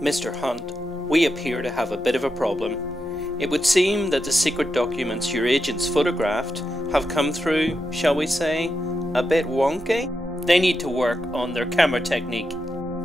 Mr. Hunt, we appear to have a bit of a problem. It would seem that the secret documents your agents photographed have come through, shall we say, a bit wonky. They need to work on their camera technique.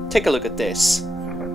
Take a look at this,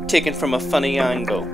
taken from a funny angle.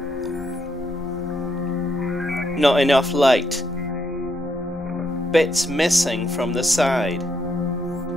Not enough light. Bits missing from the side.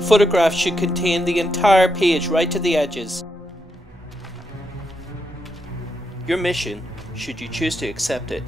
Photographs should contain the entire page right to the edges. Your mission, should you choose to accept it,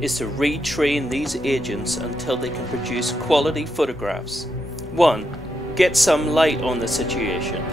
is to retrain these agents until they can produce quality photographs. 1. Get some light on the situation.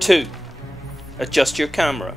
2. Adjust your camera.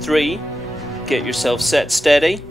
3. Get yourself set steady.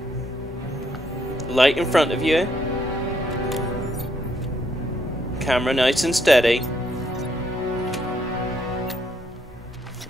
Light in front of you camera nice and steady.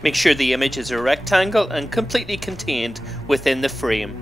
Make sure the image is a rectangle and completely contained within the frame.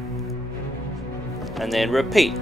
And then repeat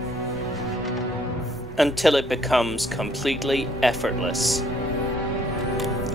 until it becomes completely effortless.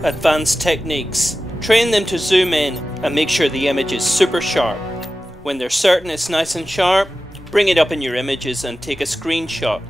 Advanced techniques. Train them to zoom in and make sure the image is super sharp. When they're certain it's nice and sharp, bring it up in your images and take a screenshot.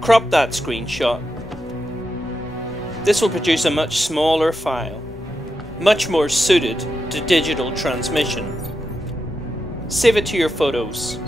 Crop that screenshot this will produce a much smaller file, much more suited to digital transmission. Save it to your photos.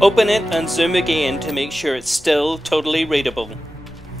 Open it and zoom again to make sure it's still totally readable.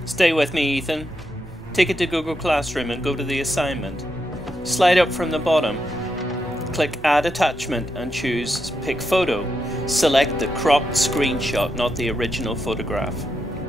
Stay with me, Ethan. Take it to Google Classroom and go to the assignment. Slide up from the bottom. Click Add Attachment and choose Pick Photo. Select the cropped screenshot, not the original photograph.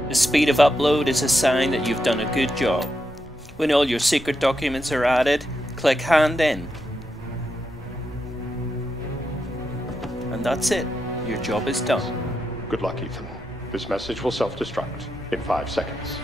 The speed of upload is a sign that you've done a good job. When all your secret documents are added, click Hand In. And that's it. Your job is done. Good luck, Ethan. This message will self-destruct in five seconds.